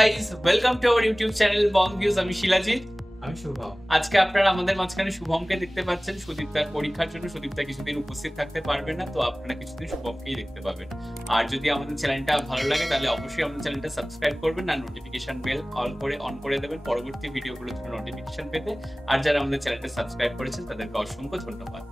Guys welcome to our YouTube channel Bong Views আমি শিলাজিৎ। আমি শুভম। আজকে আপনারা আমাদের মাঝখানে শুভমকে দেখতে পাচ্ছেন। সুদীপ্তার পরীক্ষার জন্য সুদীপ্তা কিছুদিন উপস্থিত থাকতে পারবে না তো আপনারা কিছুদিন শুভমকেই দেখতে পাবেন। আর যদি আমাদের চ্যানেলটা ভালো লাগে তাহলে অবশ্যই আমাদের চ্যানেলটা সাবস্ক্রাইব করবেন আর নোটিফিকেশন বেল অল করে অন করে দেবেন পরবর্তী ভিডিওগুলোর জন্য নোটিফিকেশন পেতে। আর যারা আমাদের চ্যানেলটা সাবস্ক্রাইব করেছেন তাদেরকে অসংখ্য ধন্যবাদ।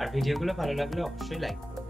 আর ভিডিওগুলো ভালো লাগলে অবশ্যই লাইক করবেন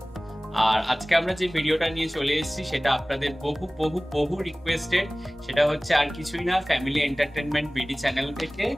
আর আজকে আমরা যে ভিডিওটা নিয়ে চলে এসেছি, সেটা আপনাদের বহু বহু বহু রিকোয়েস্টেড সেটা হচ্ছে আর কিছুই না ফ্যামিলি এন্টারটেনমেন্ট বিডি চ্যানেল থেকে।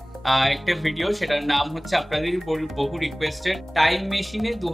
একটা ভিডিও সেটার নাম হচ্ছে আপনাদের বহু- রিকোয়েস্টেড টাইম মেশিনে দু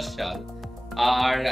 সাল। আর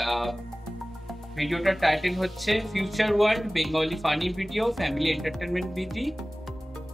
ভিডিওটার টাইটেল হচ্ছে future world Bengali funny video family entertainment BD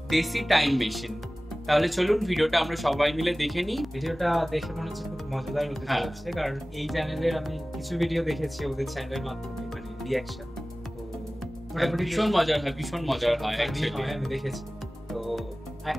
desi time machine তাহলে চলুন ভিডিওটা আমরা সবাই মিলে দেখে নিই। ভিডিওটা দেখে মনে হচ্ছে খুব মজাদার হতে হ্যাঁ। চলেছে কারণ এই চ্যানেলের আমি কিছু ভিডিও দেখেছি ওদের চ্যানেলের মাধ্যমে মানে রিয়াকশন তো মোটামুটি ভীষণ মজার হয় ভীষণ মজার হয় আমি দেখেছি। তো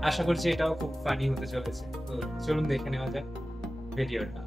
আশা করছি এটাও খুব ফানি হতে চলেছে। তো চলুন দেখে নেওয়া যাক ভিডিওটা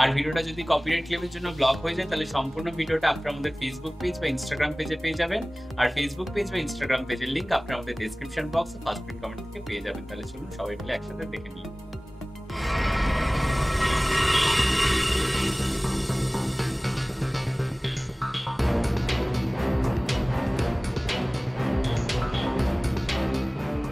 আর ভিডিওটা যদি কপিরাইট ক্লেমের জন্য ব্লক হয়ে যায়, তাহলে সম্পূর্ণ ভিডিওটা আপনারা আমাদের ফেসবুক পেজ বা ইনস্টাগ্রাম পেজে পেয়ে যাবেন। আর ফেসবুক পেজ বা ইনস্টাগ্রাম পেজের লিংক আপনারা আমাদের description box first pin comment থেকে পেয়ে যাবেন। তাহলে চলুন সবাই মিলে একসাথে দেখে নিই।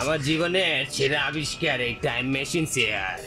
আমার জীবনে সেরা আবিষ্কার এই টাইম মেশিন চেয়ার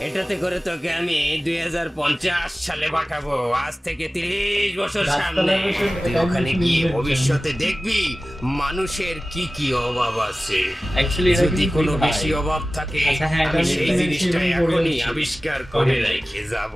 এটাতে করে তোকে আমি দুই হাজার পঞ্চাশ সালে পাঠাবো। আজ থেকে তিরিশ বছর সামনে। তুই ওখানে গিয়ে ভবিষ্যতে দেখবি মানুষের কি কি অভাব আছে। যদি কোনো বেশি অভাব থাকে আচ্ছা, হ্যাঁ, আমি সেই জিনিসটা এখনই আবিষ্কার করে রেখে যাব।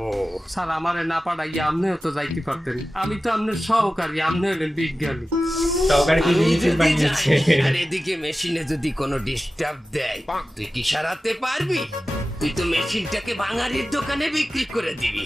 স্যার আমারে না পাঠাইয়া আপনিও তো যাইতে পারতেন। আমি তো আপনার সহকারী আপনি হলেন বিজ্ঞানী। সহকারী আর এদিকে মেশিনে যদি কোনো ডিস্টার্ব দেয় তুই কি সারাতে পারবি? তুই তো মেশিনটাকে বাঙালির দোকানে বিক্রি করে দিবি।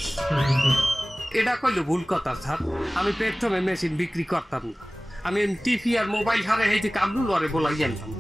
এটা কইলে ভুল কথা স্যার। আমি প্রথমে মেশিন বিক্রি করতাম না। আমি টিভি আর মোবাইল হারে যে কাবলুল ওরে বলাই জানতাম।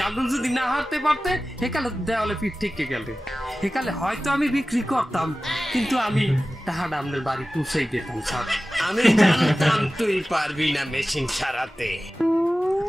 কাবলুল যদি না হারতে পারতে সেকালে দেওয়ালে পিঠ থেকে গেলে। সেকালে হয়তো আমি বিক্রি করতাম কিন্তু আমি টাকাটা আপনার বাড়ি পৌঁছেই দিতাম স্যার। আমি জানতাম তুই পারবি না মেশিন সারাতে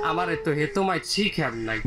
আমার তো তোমায় শিখার নাই।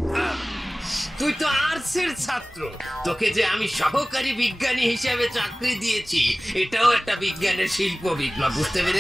তুই তো আর্টসের ছাত্র। তোকে যে আমি সহকারী বিজ্ঞানী হিসেবে চাকরি দিয়েছি এটাও একটা বিজ্ঞানের শিল্প বিপ্লব বুঝতে বল।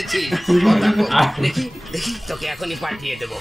দেখি দেখি তোকে এখনই পাঠিয়ে দেব।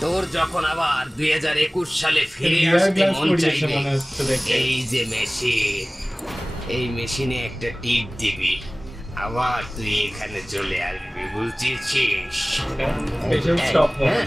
তোর যখন আবার দুই হাজার একুশ সালে ফিরে আসতে মন চাইবে এই যে মেশিন এই মেশিনে একটা টিপ দিবি। আবার তুই এখানে চলে আসবি বুঝছিস? হ্যাঁ,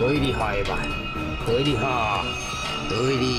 তৈরি হয় এবার। তৈরি হ তৈরি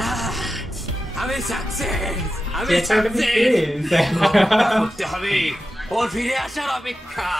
আহ, আমি সাকসেস আমি সাকসেস করতে হবে ওর ফিরে আসার অপেক্ষা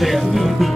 হ্যালো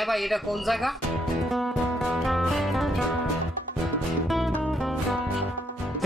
না ভাই এটা কোন জায়গা?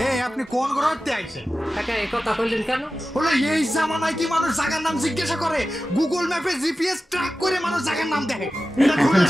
এই আপনি কোন গ্রহতে আইছেন? একা এ কথা কইলেন কেন? হলো এই জামানায় কি মানুষ জায়গার নাম জিজ্ঞাসা করে? গুগল ম্যাপে জিপিএস ট্র্যাক করে মানুষ জায়গার নাম দেখে। এটা খুলে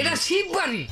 এটা শিব বাড়ি।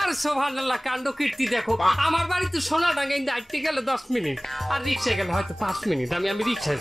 আর সোভানাল্লাহ কাণ্ড কীর্তি দেখো। আমার বাড়িতে সোনা ডাঙ্গাই হাঁটতে গেলে দশ মিনিট। আর রিক্সা গেলে হয়তো পাঁচ মিনিট। আমি আমি রিক্সায়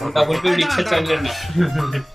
রিক্সা চাইলেন না।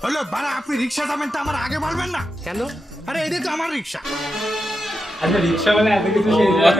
হলো বাড়া আপনি রিক্সা যাবেন তো আমার আগে বলবেন না। কেন? আরে এটা তো আমার রিক্সা। আচ্ছা রিক্সা মানে এত কিছু সেই জায়গায়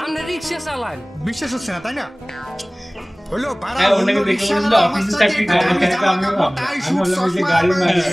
আপনি রিক্সা চালান বিশ্বাস হচ্ছে না তাই না? হলো বাড়া হ্যাঁ, অন্য।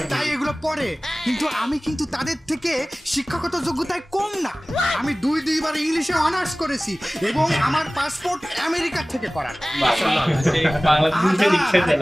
তাই এগুলো পরে। কিন্তু আমি কিন্তু তাদের থেকে শিক্ষাগত যোগ্যতায় কম না। আমি দুই দুইবার ইংলিশে অনার্স করেছি এবং আমার পাসপোর্ট আমেরিকা থেকে করা।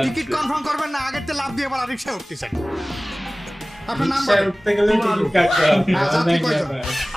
টিকিট কনফার্ম করবেন না আগের তে লাভ দিয়ে বলা রিক্সায় উঠতেছেন।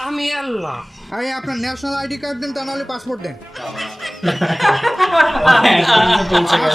আমি আল্লাহ। আরে আপনার ন্যাশনাল আইডি কার্ড দেন তা নাহলে পাসপোর্ট দেন।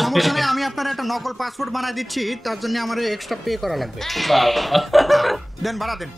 সমস্যা নেই আমি আপনার একটা নকল পাসপোর্ট বানাই দিচ্ছি তার জন্য আমার এক্সট্রা পে করা লাগবে। দেন ভাড়া দেন।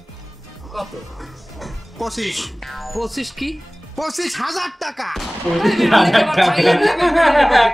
পঁচিশ। পঁচিশ কি? পঁচিশ হাজার টাকা।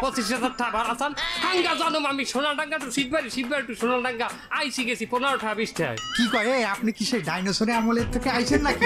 পঁচিশ হাজার টাকা ভাড়া চান হাঙ্গা জানো আমি সোনাডাঙ্গা টু শিববাড়ি শিববাড়ি টু সোনাডাঙ্গা আইসি গেছি পনেরো টাকা বিশ টাকা কি এই, আপনি কি সেই ডাইনোসরের আমলের থেকে আইছেন নাকি?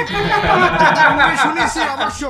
শুনেছি অবশ্য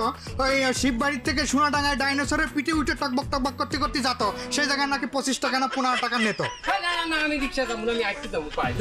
ওই শিববাড়ির থেকে সোনাডাঙ্গায় ডাইনোসরের পিঠে উঠে টকবক টকবক করতে করতে যেত। সেই জায়গায় নাকি পঁচিশ টাকা না পনেরো টাকা নিত। হ্যাঁ, না না, আমি রিক্সা যাব আমি আইতে যাব পাই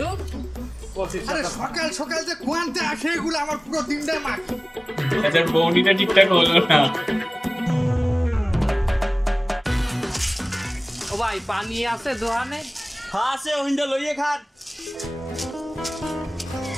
আরে সকাল সকাল যে কোয়ান্তে আসে এগুলো আমার পুরো দিনটাই মাখ আচ্ছা বৌনিটা ঠিকঠাক হলো না? ও ভাই পানি আছে দোকানে? আছে ওইটা লইয়ে খান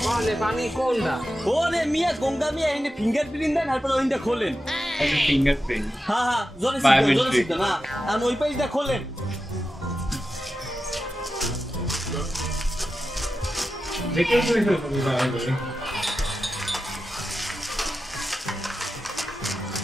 মানে পানি কোনটা? ও রে মিয়া গঙ্গা মিয়া এনে ফিঙ্গার প্রিন্ট দেন তারপর ওইটা খোলেন। আচ্ছা ফিঙ্গারপ্রিন্ট হ্যাঁ হ্যাঁ জোরে সিদ্ধ জোরে সিদ্ধ না। আর ওই পেজটা খোলেন।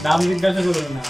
দাম জিজ্ঞাসা করব না।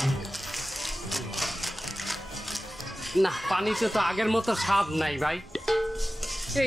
না পানিতে তো আগের মতো স্বাদ নাই ভাই।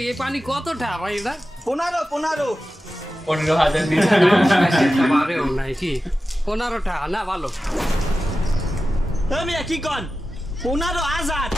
এই পানি কতটা ভাই এটা পনেরো পনেরো। পনেরো হাজার বারেও নাই কি? পনেরো টাকা না ভালো। মিয়া কি কন? পনেরো হাজার।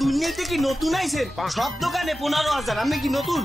দুনিয়াতে কি নতুন আইছেন সব দোকানে পনেরো হাজার আমি কি নতুন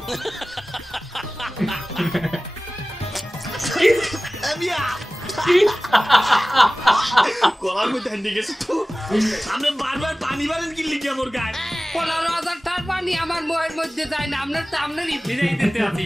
আপনি বারবার পানি বারেন কি লিখে আমার গায়ে পনেরো হাজার টাকার পানি আমার মোয়ের মধ্যে যায় না আপনার তো আপনার ভিড়াই দিতে আছি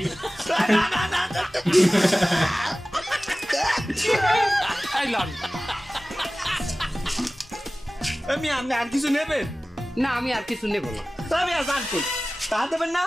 আইলাম আমি আপনি আর কিছু নেবেন? না আমি আর কিছু নেব না। তবে আর জান কই তা দেবেন না?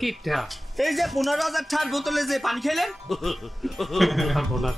কিটা এই যে পনেরো হাজার ঠার বোতলে যে পানি খেলেন?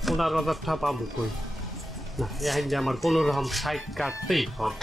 পনেরো হাজার টাকা পাবো কই? না এখন যে আমার কোনো রকম সাইড কাটতেই হবে।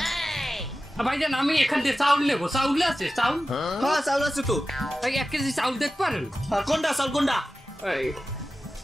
ভাইজান আমি এখান থেকে চাউল নেব। চাউল আছে চাউল? হ্যাঁ চাউল আছে তো। এক কেজি চাউল দেখতে পারেন? আর কোনটা? চাউল কোনটা? এই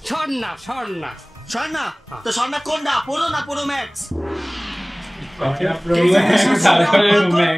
স্বর্ণা স্বর্ণা। স্বর্ণা তো স্বর্ণা কোনটা? পুরো না পুরো ম্যাক্স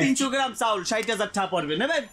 তিনশো গ্রাম চাউল ষাট হাজার পড়বে নেবেন?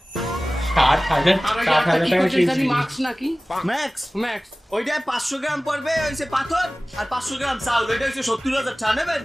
ওইটা পাঁচশো গ্রাম পড়বে হয়েছে পাথর আর পাঁচশো গ্রাম চাউল ওইটা হচ্ছে সত্তর হাজার নেবেন?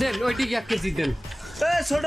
দেন এক কেজি দেন? ছোট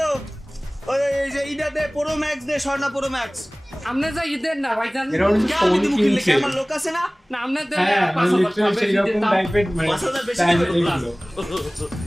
ওই যে ইটা দে পুরো ম্যাক্স দে স্বর্ণা পুরো ম্যাক্স আপনি যাই দেন না ভাইজান। এরা হচ্ছে ফোন কিনছে। আমার লোক আছে না? না আপনি দেন হ্যাঁ পাঁচ মানে হাজার টাকা বেশি দেন রকম দাও। টাইপের মানে পাঁচ হাজার বেশি টাইপ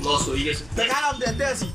লস হয়ে গেছে। দেখা নাম দেখতে আসি।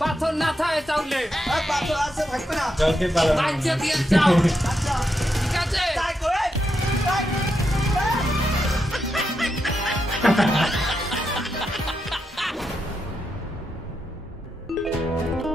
পাথর না থাকে চাউলে আর পাথর আছে থাকবে না। জলকে পালা রাজ্য দিয়ে চাও আচ্ছা ঠিক আছে? তাই করে তাই।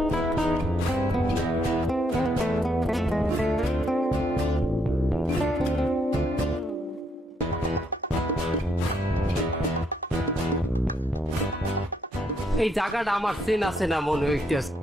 এই জায়গাটা আমার চেনা চেনা মনে হইতেছে।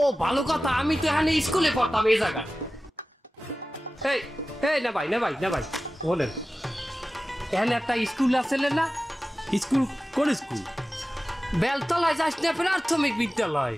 ও ভালো কথা আমি তো এখানে স্কুলে পড়তাম এই জায়গা এই এই না ভাই না ভাই না ভাই বলেন। এখানে একটা স্কুল আছে না? স্কুল কোন স্কুল? বেলতলায় যাস না প্রাথমিক বিদ্যালয়।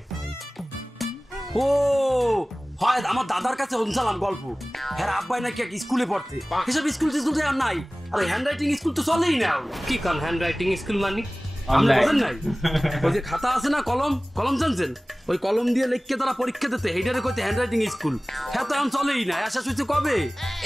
ও হয় আমার দাদার কাছে শুনছিলাম গল্প। হ্যাঁ আব্বাই নাকি এক স্কুলে পড়তে। এসব স্কুল স্কুল আর নাই। আর হ্যান্ড রাইটিং স্কুল তো চলেই না। কি কন হ্যান্ড রাইটিং স্কুল মানি? আপনি Online. বোঝেন নাই। ওই যে খাতা আছে না কলম? কলম জানছেন? ওই কলম দিয়ে লিখকে তারা পরীক্ষা দিতে। এইটারে কইতে হ্যান্ড স্কুল হ্যাঁ তো এখন চলেই না। আশা শুনছে কবে?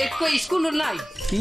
একটু স্কুল নাই?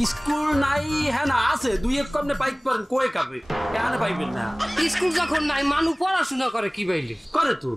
স্কুল নাই হ্যাঁ না আছে। দুই এক কমনে পাইক পারেন কয়ে কাবে? এখানে পাইবেন না। স্কুল যখন নাই মানুষ পড়াশোনা করে কি বাইলে? করে তো।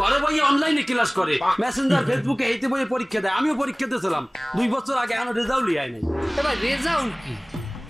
ঘরে বইয়ে অনলাইনে ক্লাস করে। মেসেঞ্জার ফেসবুকে এইতে বইয়ে পরীক্ষা দেয়। আমিও পরীক্ষা দিয়েছিলাম। দুই বছর আগে এখনও রেজাল্টই আয় নাই। এবার রেজাল্ট কি?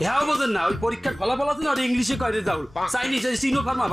হ্যাঁ বোঝেন না ওই পরীক্ষার ফলাফল আছে না ওটা ইংলিশে কয় চাইনিজ সিনো ফার্মা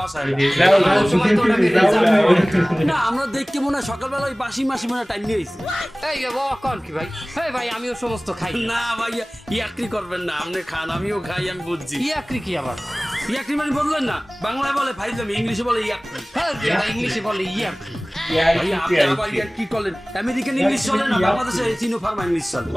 না আমরা দেখতে মনে হয় সকালবেলা ওই বাসি মাসি মনে টাইম নিয়েছি এই কন কি ভাই? হ্যাঁ ভাই আমিও সমস্ত খাই। না ভাই ইয়াকরি করবেন না আপনি খান আমিও খাই আমি বুঝছি। ইয়াকরি কি আবার? ইয়াকরি মানে বললেন না বাংলায় বলে ফাইজলামি ইংলিশে বলে ইয়াকরি হ্যাঁ ইংলিশে বলে ইয়ার কি আপনি আর আবার কি? ইয়ার কি করলেন? আমেরিকান ইংলিশ চলে না বাংলাদেশে চিনো ফার্মা ইংলিশ চলে।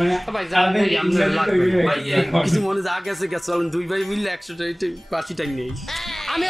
মানে ভাই। কিছু মনে যা গেছে গেছে চলেন দুই মিললে একশো নেই আমি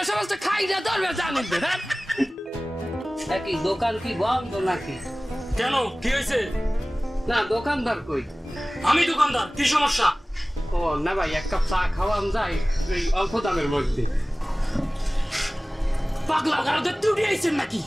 খাই না ধরবে জানেন তো হ্যাঁ? কি দোকান কি বন্ধ নাকি? কেন? কি হয়েছে? না দোকানদার কই? আমি দোকানদার কি সমস্যা? ও না ভাই এক কাপ চা খাওয়াম যায় এই অল্প দামের মধ্যে। পাগলা গারদের তুড়ি আইছেন নাকি?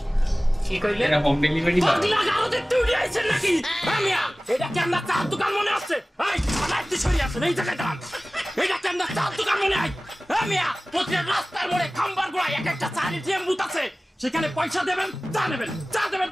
কি কইলে এটা হোম ডেলিভারি পাগলা গারদের তুড়ি আইছেন নাকি? আমিয়া এটা কি আমরা চার দোকান মনে আছে? এই আমার একটু সরিয়ে আছেন এই জায়গায় দাঁড়ান। এটা কি আমরা চার দোকান মনে হয়? প্রতিটা রাস্তার মোড়ে খাম্বার গোড়ায় এক একটা আছে সেখানে পয়সা দেবেন চা নেবেন চা দেবেন।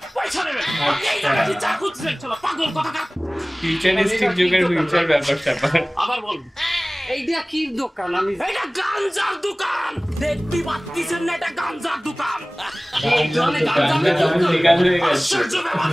ফিউচারিস্টিক যুগের ফিউচার ব্যাপার স্যাপার। আবার বলুন এইটা কি দোকান আমি এটা গাঞ্জার দোকান। দেখবি পাচ্ছিস না এটা গাঞ্জার দোকান। এই গাঞ্জা হয়ে গেছে। আশ্চর্য ব্যাপার।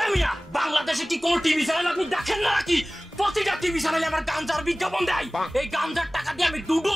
এই মিয়া বাংলাদেশে কি কোন টিভি চ্যানেল আপনি দেখেন না নাকি? প্রতিটা টিভি চ্যানেলে আমার গাঞ্জার বিজ্ঞাপন দেয়। এই গাঞ্জার টাকা দিয়ে আমি দুটো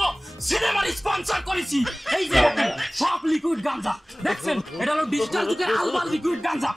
সিনেমার স্পন্সর করেছি। এই যে দেখেন, সব লিকুইড গাঞ্জা। দেখছেন? এটা হলো ডিজিটাল যুগের আলবার লিকুইড গাঞ্জা।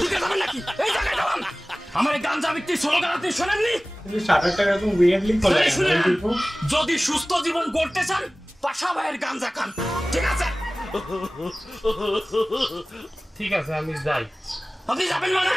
ঢুকে যাবেন নাকি? এই জায়গায় যাবেন। আমার গাঞ্জা বিক্রি স্লোগান আপনি শোনেননি? যদি সুস্থ জীবন গড়তে চান পাশা ভাইয়ের গাঞ্জা খান। ঠিক আছে? ঠিক আছে আমি যাই। আপনি যাবেন মানে?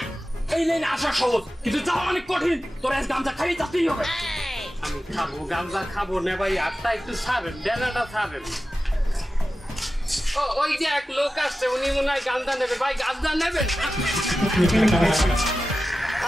এই লাইনে আসা সহজ কিন্তু যাওয়া অনেক কঠিন। তোর আজ গাঞ্জা খাই যাতেই হবে। আমি খাব গাঞ্জা খাব না ভাই আটটা একটু ছাড়েন ডেলাটা ছাড়েন। ওই যে এক লোক আসছে উনি মনে হয় গাঞ্জা নেবে। ভাই গাঞ্জা নেবেন?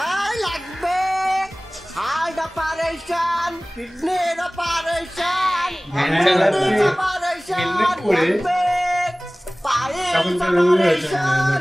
আই লাগবে। হার্ট অপারেশন কিডনির অপারেশন চালাচ্ছে, অপারেশন helmet হয়েছে অপারেশন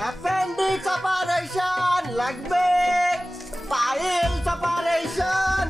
অ্যাপেন্ডিক্স অপারেশন লাগবে অপারেশন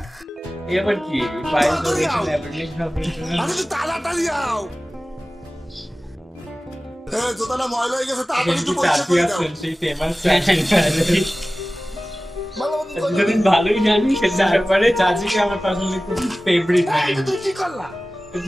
কি অপারেশন তাড়াতাড়ি আও ময়লা হয়ে গেছে তাড়াতাড়ি তো পরিষ্কার করে দাও সেই ফেমাস ভালো যদি ভালোই জানি সেটা ব্যাপারে চাচিকে আমার পার্সোনালি খুব ফেভারিট লাগে তুই কি করলা কিন্তু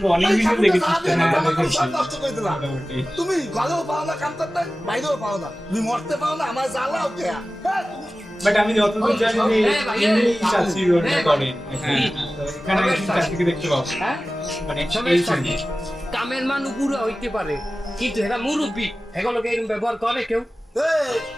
অনেক ভিডিও দেখেছি দাঁড়াবে না, হ্যাঁ। তুমি পাও না কাম করতে বাইরেও পাও না তুমি মরতে পাও না আমার জ্বালাও কে? হ্যাঁ, বাট আমি যতদূর জানি যে এ ভাই, এ, ইনি চাচি রোলটা করেন। এখানে সবের এসে চাচি। চাচিকে দেখতে পাবো হ্যাঁ? মানে। কামের বুড়া হইতে পারে। কিন্তু এরা মুরব্বী। এগুলোকে এরকম ব্যবহার করে কেউ।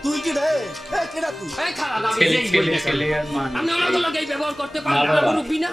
তুই কি রে? কেডা তুই? আমি মান ওনাগুলোকে ব্যবহার করতে পারি। না, না। মুরব্বী না?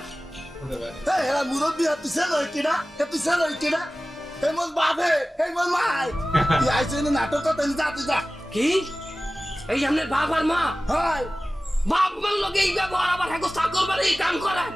এরা মুরব্বি তুই তুই মোর বাপে মোর মাই। তুই আইছিস না নাটক করতে যা তুই যা। কি? এই আপনার বাপ আর মা? হাই বাপ মার লগে এই ব্যবহার আবার হ্যাঁ বাড়ি এই কাম করেন?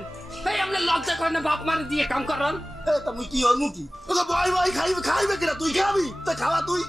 এই আপনার লজ্জা করেন বাপ মারে দিয়ে কাম করেন? এ তুমি কি হল মুকি ও তো বয় বয় খাইবে খাইবে কেডা তুই খাবি? তো খাওয়া তুই।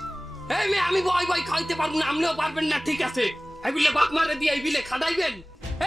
এই মেয়ে আমি বয় বয় খাইতে পারব না আপনিও পারবেন না ঠিক আছে। এই বিলে বাপ মারে দিয়ে এই বিলে খাটাইবেন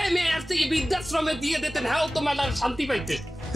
এই মেয়ে আর থেকে বৃদ্ধাশ্রমে দিয়ে দিতেন হ্যাঁ তো মেলার শান্তি পাইতে।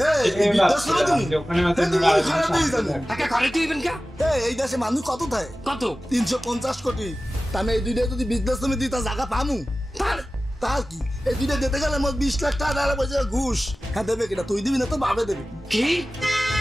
এই এই এই বিদেশে ভাবছিলাম তুমি? যে ওখানে হয়তো এই তুমি ওরা আরেকজন খারাপ দিয়ে সামনে যাবে একা ঘরে দিবেন কে? এই এই দেশে মানুষ কত থাকে? কত? তিনশো পঞ্চাশ কোটি। তাহলে এই দুইটা যদি বিজনেস দিই তা জায়গা পামু? তার? তার কি? এই দুইটা দিতে গেলে মোট বিশ লাখ টাকা টাকা পয়সা ঘুষ। হ্যাঁ দেবে কিনা? তুই দিবি না তো বাবে দেবে। কি?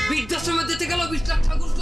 বৃদ্ধাশ্রমে দিতে গেল বিশ লাখ টাকা ঘুষ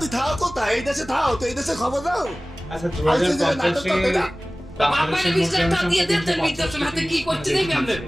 তুই থাও কোথায়? এই দেশে থাও তো এই দেশে খবর দাও। আচ্ছা দু হাজার পঞ্চাশে লাখ টাকা দিয়ে দিতেন বৃদ্ধাশ্রমে হাতে কি দেবে আপনার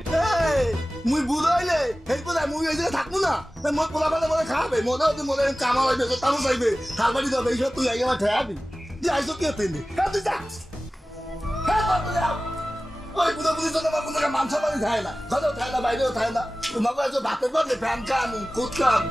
এই মুই বুঝাইলে এই কোথায় মুই এই জায়গায় থাকব না এই মোর পোলা পালে মনে খাবে মনে হচ্ছে মনে কামা হইবে তো তামু চাইবে হাল বাড়ি যাবে এইসব তুই আগে আমার ঠেয়াবি যে আইসো কে তেনে হ্যাঁ তুই যা। হ্যাঁ তুই যা। ওই আমার কোনো মাংস বাড়ি থাকে না। ঘরেও থাকে না বাইরেও থাকে না। তোমাকে ভাতের বদলে ফ্যান খান কুদ খান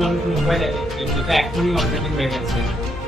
অধিকাংশ মানুষ মোবাইল যেটা এখনই অর্গানিক হয়ে গেছে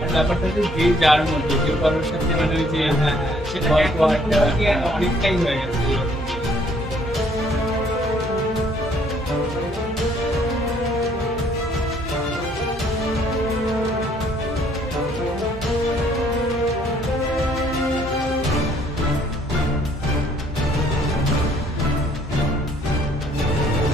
আর ব্যাপারটা হচ্ছে যে যার মধ্যে কেউ কারোর সাথে মানে ওই যে হ্যাঁ হ্যাঁ সেটা গল্প এখন আড্ডা মোটামুটি অনেকটাই হয়ে গেছে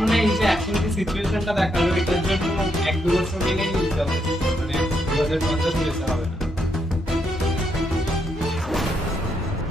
মনে হয় যে এখন যে সিচুয়েশনটা দেখাল, এটার জন্য এক দু বছর গেলেই যথেষ্ট মানে দু হাজার পঞ্চাশ হবে না।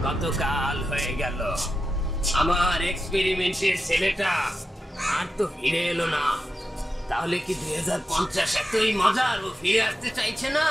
গতকাল হয়ে গেল। আমার এক্সপেরিমেন্টের ছেলেটা আর তো ফিরে এলো না। তাহলে কি দুই হাজার পঞ্চাশ এতই মজার? ও ফিরে আসতে চাইছে না?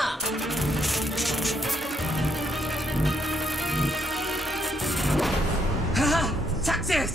সাকসেস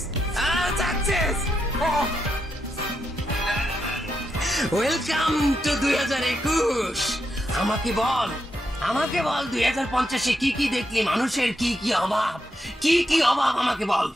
সাকসেস ওয়েলকাম টু দুই হাজার একুশ। আমাকে বল আমাকে বল দুই হাজার পঞ্চাশে কি কি দেখলি? মানুষের কি কি অভাব? কি কি অভাব আমাকে বল।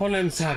হলেন স্যার।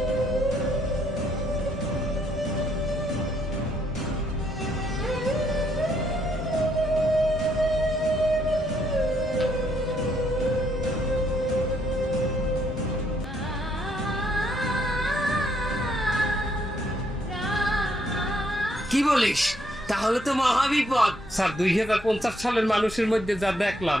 তাহলে তো মহাবিপদ। স্যার, দুই হাজার পঞ্চাশ সালের মানুষের মধ্যে যা দেখলাম,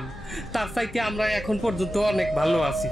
তার চাইতে আমরা এখন পর্যন্ত অনেক ভালো আছি।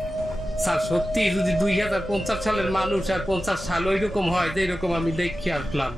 স্যার, সত্যি যদি দুই হাজার পঞ্চাশ সালের মানুষ আর পঞ্চাশ সাল ওই রকম হয় যে এরকম আমি দেখে আসলাম,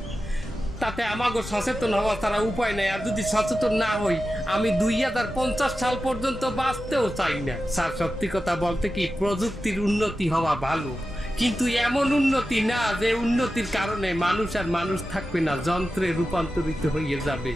তাতে আমাকে সচেতন হওয়া তারা উপায় নাই। আর যদি সচেতন না হই, আমি দুই হাজার পঞ্চাশ সাল পর্যন্ত বাঁচতেও চাই না। স্যার, সত্যি কথা বলতে কি, প্রযুক্তির উন্নতি হওয়া ভালো। কিন্তু এমন উন্নতি না যে উন্নতির কারণে মানুষ আর মানুষ থাকবে না যন্ত্রে রূপান্তরিত হয়ে যাবে।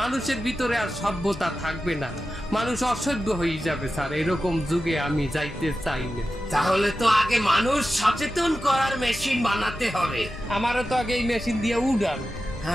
মানুষের ভিতরে আর সভ্যতা থাকবে না। মানুষ অসভ্য হয়ে যাবে স্যার। এরকম যুগে আমি যাইতে চাই না। তাহলে তো আগে মানুষ সচেতন করার মেশিন বানাতে হবে। আমারও তো আগে এই মেশিন দিয়ে উড়ান।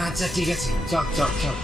আচ্ছা ঠিক আছে। চল চল চল।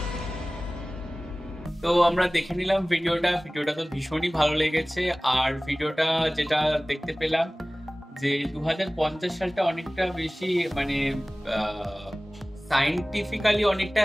তো আমরা দেখে নিলাম ভিডিওটা। ভিডিওটা তো ভীষণই ভালো লেগেছে। আর ভিডিওটা যেটা দেখতে পেলাম যে দু সালটা অনেকটা বেশি মানে সাইন্টিফিক্যালি অনেকটা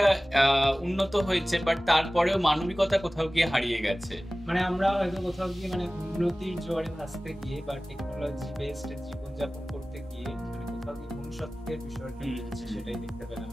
উন্নত হয়েছে বাট তারপরেও মানবিকতা কোথাও গিয়ে হারিয়ে গেছে। মানে আমরা হয়তো কোথাও গিয়ে মানে উন্নতির জোয়ারে ভাসতে গিয়ে বা টেকনোলজি বেসড জীবনযাপন করতে গিয়ে মানে কোথাও গিয়ে মনুষ্যত্বের বিষয়টা সেটাই দেখতে পেলাম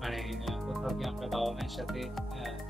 মানে কোথাও গিয়ে আমরা বাবা মায়ের সাথে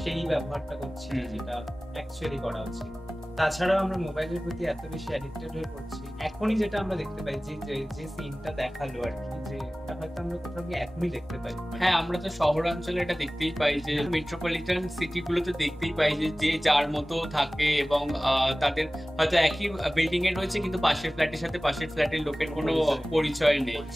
সেই ব্যবহারটা করছি যেটা অ্যাকচুয়ালি করা উচিত। তাছাড়াও আমরা মোবাইলের প্রতি এত বেশি অ্যাডিক্টেড হয়ে পড়ছি এখনই যেটা আমরা দেখতে পাই যে যে- সিনটা দেখাল আর কি যে হয়তো আমরা কোথাও গিয়ে এখনই দেখতে পাই। হ্যাঁ আমরা তো শহরাঞ্চলে এটা দেখতেই পাই যে মেট্রোপলিটন সিটিগুলোতে দেখতেই পাই যে যে যার মতো থাকে এবং আহ, তাদের হয়তো একই বিল্ডিং এ রয়েছে কিন্তু পাশের ফ্ল্যাটের সাথে পাশের ফ্ল্যাটের লোকের কোনো পরিচয়। নেই।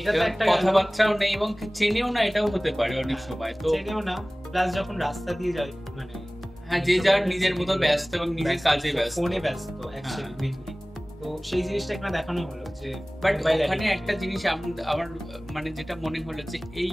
এটা তো একটা কথাবার্তাও নেই এবং চেনেও না এটাও হতে পারে অনেক সময় তো চেনেও না প্লাস যখন রাস্তা দিয়ে যায় মানে হ্যাঁ যে যার নিজের মতো ব্যস্ত এবং নিজের কাজে ব্যস্ত। ফোনে ব্যস্ত অ্যাকচুয়ালি হ্যাঁ। তো সেই জিনিসটা এখানে দেখানো হলো যে বাট ওখানে একটা জিনিস আমার মানে যেটা মনে হলো যে এই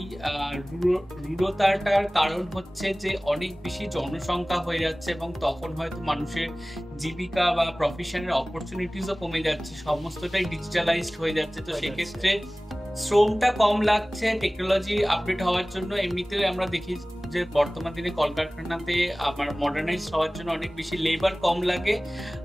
রূঢ়তাটার কারণ হচ্ছে যে অনেক বেশি জনসংখ্যা হয়ে যাচ্ছে এবং তখন হয়তো মানুষের জীবিকা বা প্রফেশনের অপরচুনিটিসও কমে যাচ্ছে সমস্তটাই ডিজিটালাইজড হয়ে যাচ্ছে। তো সেক্ষেত্রে শ্রমটা কম লাগছে টেকনোলজি আপডেট হওয়ার জন্য এমনিতেও আমরা দেখি যে বর্তমান দিনে কলকারখানাতে আমার মডার্নাইজ হওয়ার জন্য অনেক বেশি লেবার কম লাগে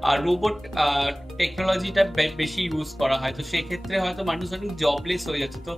আর রোবট টেকনোলজিটা বেশি ইউজ করা হয়। তো সেক্ষেত্রে হয়তো মানুষ অনেক জবলেস হয়ে যাচ্ছে। তো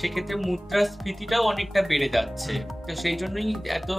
সেক্ষেত্রে মুদ্রাস্ফীতিটাও অনেকটা বেড়ে যাচ্ছে। তো সেই জন্যই এত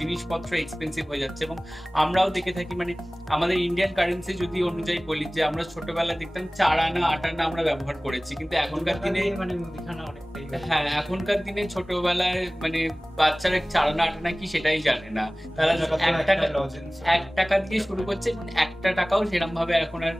জিনিসপত্র এক্সপেন্সিভ হয়ে যাচ্ছে এবং আমরাও দেখে থাকি মানে আমাদের ইন্ডিয়ান কারেন্সি যদি অনুযায়ী বলি যে আমরা ছোটবেলায় দেখতাম চার আনা, আট আনা আমরা ব্যবহার করেছি। কিন্তু এখনকার দিনে মানে মুদিখানা অনেকটাই হ্যাঁ এখনকার দিনে ছোটবেলায় মানে বাচ্চারা চার আনা আট আনা কি সেটাই জানে না। তারা এক টাকা এক টাকা দিয়ে শুরু করছে একটা টাকাও সেরকম ভাবে এখন আর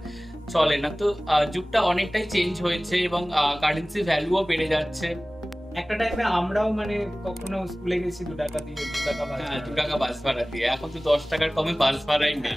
চলে না। তো যুগটা অনেকটাই চেঞ্জ হয়েছে এবং কারেন্সি ভ্যালুও বেড়ে যাচ্ছে। একটা টাইমে আমরাও মানে কখনো স্কুলে গেছি দু টাকা দিয়ে দু টাকা ভাড়া হ্যাঁ, দু টাকা বাস ভাড়া দিয়ে। এখন তো দশ টাকার কমে বাস ভাড়াই নেই।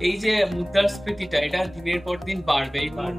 এই যে মুদ্রাস্ফীতিটা এটা দিনের পর দিন বাড়বে এবং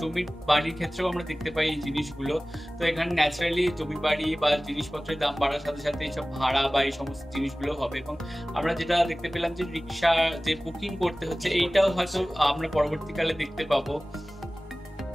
জমির বাড়ির ক্ষেত্রেও আমরা দেখতে পাই এই জিনিসগুলো। তো এখানে ন্যাচারালি জমি বাড়ি বা জিনিসপত্রের দাম বাড়ার সাথে সাথে এইসব ভাড়া বা এই সমস্ত জিনিসগুলো হবে এবং আমরা যেটা দেখতে পেলাম যে রিক্সা যে বুকিং করতে হচ্ছে এইটাও হয়তো আমরা পরবর্তীকালে দেখতে পাবো।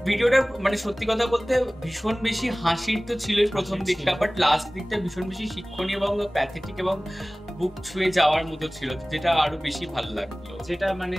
ভিডিওটা মানে সত্যি কথা বলতে ভীষণ বেশি হাসির তো ছিলই প্রথম দিকটা বাট লাস্ট দিকটা ভীষণ বেশি শিক্ষণীয় এবং প্যাথেটিক এবং বুক ছুঁয়ে যাওয়ার মতো ছিল যেটা আরও বেশি ভালো লাগল। যেটা মানে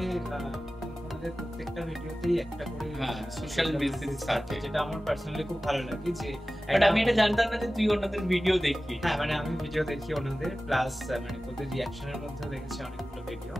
আমাদের প্রত্যেকটা ভিডিওতেই একটা করে হ্যাঁ, social message থাকে। যেটা আমার পার্সোনালি খুব ভালো লাগে যে বাট আমি এটা জানতাম না যে তুই ওনাদের ভিডিও দেখবি। হ্যাঁ মানে আমি ভিডিও দেখি ওনাদের প্লাস মানে ওদের রিয়াকশনের মধ্যেও দেখেছি অনেকগুলো ভিডিও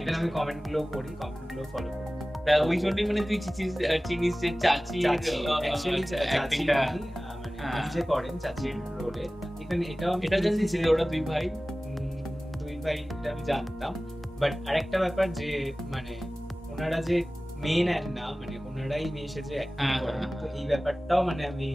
ইভেন আমি কমেন্টগুলো পড়ি কমেন্টগুলো ফলো করি। ওই জন্যই মানে তুই চিচিস চিনিস যে চাচি অ্যাক্টিংটা মানে হ্যাঁ। যে করেন চাচির রোলে এখানে এটাও এটা যে ওরা দুই ভাই। দুই ভাই এটা আমি জানতাম। বাট আরেকটা ব্যাপার যে মানে ওনারা যে মেন না মানে ওনারাই মেয়ে এসে যে হ্যাঁ, হ্যাঁ, তো এই ব্যাপারটাও মানে আমি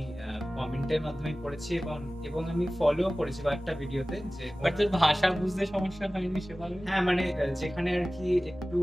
কমেন্টের মাধ্যমে পড়েছি এবং এবং আমি ফলো করেছি কয়েকটা ভিডিওতে যে বাট তোর ভাষা বুঝতে সমস্যা হয়নি সেভাবে? হ্যাঁ মানে যেখানে আর কি একটু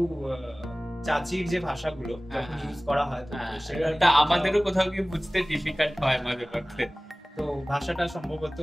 চাচির যে ভাষাগুলো হ্যাঁ, যখন হ্যাঁ। ইউজ করা হয় হ্যাঁ, সেটা আমাদেরও কোথাও গিয়ে বুঝতে ডিফিকাল্ট হয় মাঝে মধ্যে। তো ভাষাটা সম্ভবত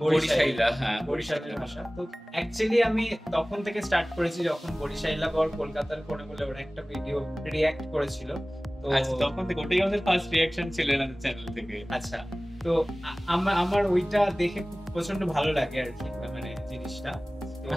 বরিশাইলা হ্যাঁ বরিশালের ভাষা। তো অ্যাকচুয়ালি আমি তখন থেকে স্টার্ট করেছি যখন বরিশাইলা গড় কলকাতার কোণে বলে ওরা একটা ভিডিও রিয়াক্ট করেছিল। তো আচ্ছা তখন থেকে ওটাই আমাদের ফার্স্ট রিয়াকশন ছিল না চ্যানেল থেকে। আচ্ছা তো আমার আমার ওইটা দেখে খুব প্রচণ্ড ভালো লাগে আর কি মানে জিনিসটা। তো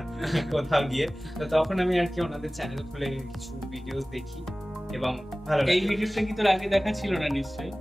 কোথাও গিয়ে। তো তখন আমি আর কি ওনাদের চ্যানেল খুলে কিছু ভিডিওস দেখি এবং ভালো এই ভিডিওটা কি তোর আগে দেখা ছিল না নিশ্চয়ই?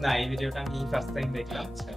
না এই ভিডিওটা আমি ফার্স্ট টাইম দেখলাম। আচ্ছা।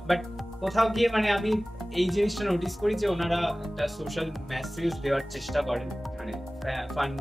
কোথাও গিয়ে মানে আমি এই জিনিসটা নোটিস করি যে ওনারা একটা সোশ্যাল মেসেজ দেওয়ার চেষ্টা করেন মানে ফান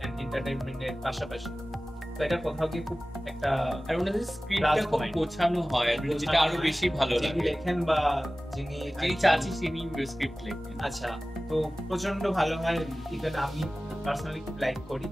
এন্ড পাশাপাশি। এটা কোথাও গিয়ে খুব একটা আর ওনাদের স্ক্রিপ্টটা খুব গোছানো হয় যেটা আরও বেশি ভালো যিনি লাগে। লেখেন বা যিনি যিনি চাচি তিনি স্ক্রিপ্ট লেখেন। আচ্ছা তো প্রচণ্ড ভালো হয়। ইভেন আমি পার্সোনালি খুব লাইক করি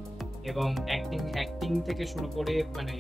এবং অ্যাক্টিং অ্যাক্টিং থেকে শুরু করে মানে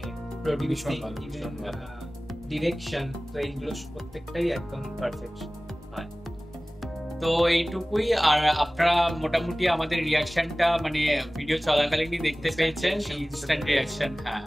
প্রডিউসিং। ডিরেকশন তো এইগুলো প্রত্যেকটাই একদম পারফেক্ট তো এইটুকুই আর আপনারা মোটামুটি আমাদের রিয়াকশনটা মানে ভিডিও চলাকালীনই দেখতে পেয়েছেন ইনস্ট্যান্ট রিয়াকশন হ্যাঁ।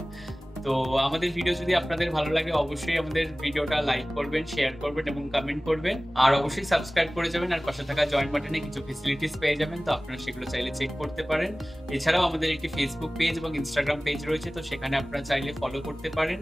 তো আমাদের ভিডিও যদি আপনাদের ভালো লাগে, অবশ্যই আমাদের ভিডিওটা লাইক করবেন শেয়ার করবেন এবং কমেন্ট করবেন। আর অবশ্যই সাবস্ক্রাইব করে যাবেন আর পাশে থাকা জয়েন বাটনে কিছু ফেসিলিটিস পেয়ে যাবেন, তো আপনারা সেগুলো চাইলে চেক করতে পারেন। এছাড়াও আমাদের একটি ফেসবুক পেজ এবং ইনস্টাগ্রাম পেজ রয়েছে, তো সেখানে আপনারা চাইলে ফলো করতে পারেন।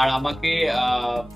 আর আমাকে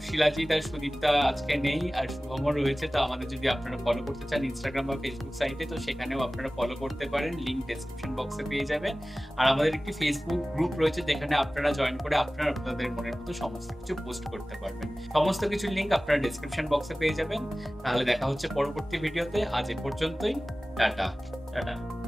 শিলাজিৎ আর সুদীপ্তা আজকে নেই, আর শুভমও রয়েছে, তো আমাদের যদি আপনারা ফলো করতে চান ইনস্টাগ্রাম বা ফেসবুক সাইটে তো সেখানেও আপনারা ফলো করতে পারেন। লিঙ্ক ডেসক্রিপশন বক্সে পেয়ে যাবেন। আর আমাদের একটি ফেসবুক গ্রুপ রয়েছে, যেখানে আপনারা জয়েন করে আপনারা আপনাদের মনের মতো সমস্ত কিছু পোস্ট করতে পারবেন। সমস্ত কিছু লিঙ্ক আপনারা ডিসক্রিপশন বক্সে পেয়ে যাবেন। তাহলে দেখা হচ্ছে পরবর্তী ভিডিওতে আজ এ পর্যন্তই। টাটা। টাটা।